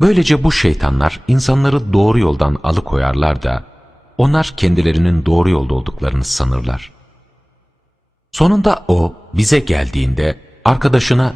Böylece bu şeytanlar insanları doğru yoldan alıkoyarlar da onlar kendilerinin doğru yolda olduklarını sanırlar. Sonunda o bize geldiğinde arkadaşına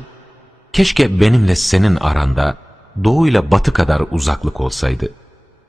keşke benimle senin aranda doğu ile batı kadar uzaklık olsaydı.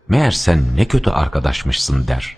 Meğer sen ne kötü arkadaşmışsın der.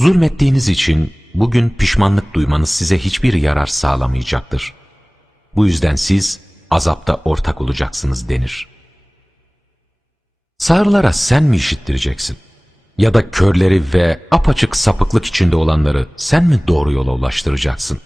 Zulmettiğiniz için bugün pişmanlık duymanız size hiçbir yarar sağlamayacaktır. Bu yüzden siz azapta ortak olacaksınız denir. Sağırlara sen mi işittireceksin? Ya da körleri ve apaçık sapıklık içinde olanları sen mi doğru yola ulaştıracaksın?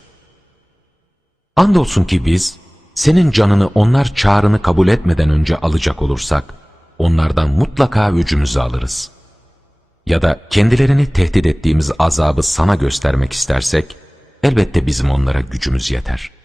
Andolsun ki biz, senin canını onlar çağrını kabul etmeden önce alacak olursak, onlardan mutlaka öcümüzü alırız. Ya da kendilerini tehdit ettiğimiz azabı sana göstermek istersek, elbette bizim onlara gücümüz yeter.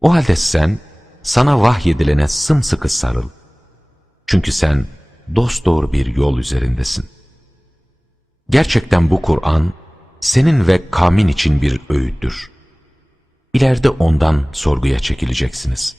O halde sen, sana vahyedilene sımsıkı sarıl. Çünkü sen dosdoğru bir yol üzerindesin. Gerçekten bu Kur'an, senin ve kavmin için bir öğüttür. İleride ondan sorguya çekileceksiniz.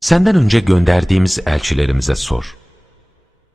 Senden önce gönderdiğimiz elçilerimize sor.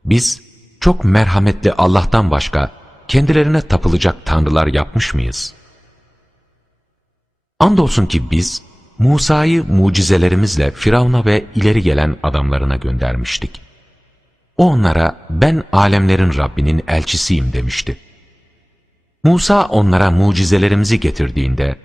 Biz çok merhametli Allah'tan başka kendilerine tapılacak tanrılar yapmış mıyız? Andolsun ki biz Musa'yı mucizelerimizle Firavun'a ve ileri gelen adamlarına göndermiştik. O onlara ben alemlerin Rabbinin elçisiyim demişti. Musa onlara mucizelerimizi getirdiğinde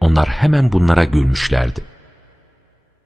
onlar hemen bunlara gülmüşlerdi.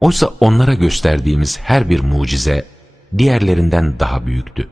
Oysa onlara gösterdiğimiz her bir mucize diğerlerinden daha büyüktü.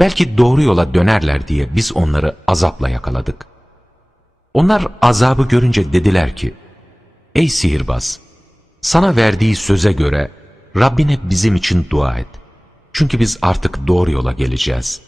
Belki doğru yola dönerler diye biz onları azapla yakaladık. Onlar azabı görünce dediler ki, Ey sihirbaz! Sana verdiği söze göre Rabbine bizim için dua et. Çünkü biz artık doğru yola geleceğiz.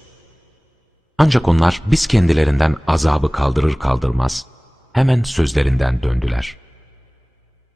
Ancak onlar biz kendilerinden azabı kaldırır kaldırmaz hemen sözlerinden döndüler.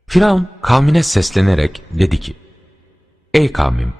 Firavun kavmine seslenerek dedi ki, Ey kavmim!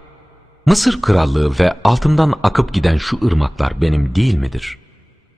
Mısır krallığı ve altından akıp giden şu ırmaklar benim değil midir?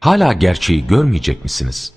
Hala gerçeği görmeyecek misiniz?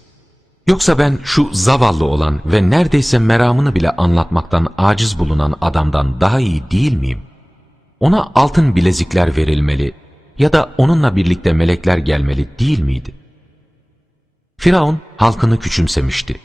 Yoksa ben şu zavallı olan ve neredeyse meramını bile anlatmaktan aciz bulunan adamdan daha iyi değil miyim? Ona altın bilezikler verilmeli ya da onunla birlikte melekler gelmeli değil miydi? Firavun halkını küçümsemişti.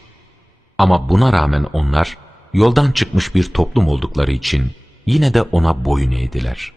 Ama buna rağmen onlar yoldan çıkmış bir toplum oldukları için yine de ona boyun eğdiler.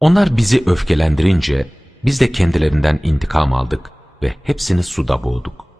Onlar bizi öfkelendirince biz de kendilerinden intikam aldık ve hepsini suda boğduk.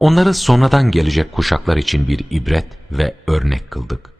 Onları sonradan gelecek kuşaklar için bir ibret ve örnek kıldık.